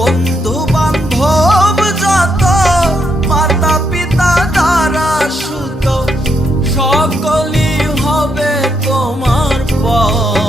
বন্ধু বান্ধব যত মাতা পিতা দ্বারা সুত সকলই হবে তোমার পর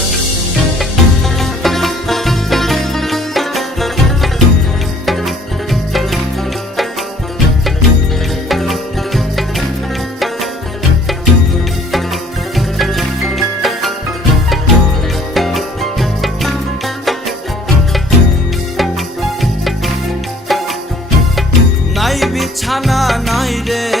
ছানা নাই রে।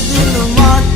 in the morning.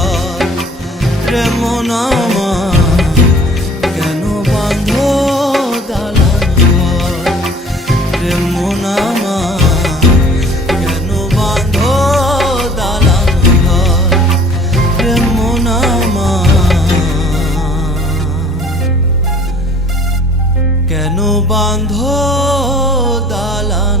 দালান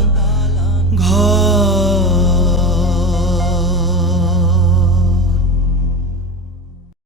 ঘর।